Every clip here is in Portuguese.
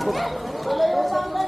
ってこと？だ。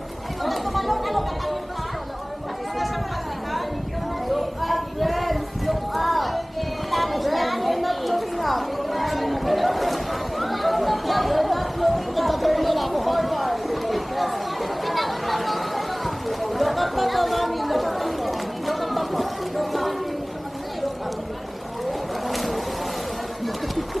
Tá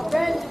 Aprende.